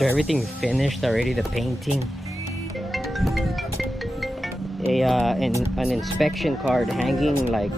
everything finished already, the painting. A uh, an, an inspection card hanging like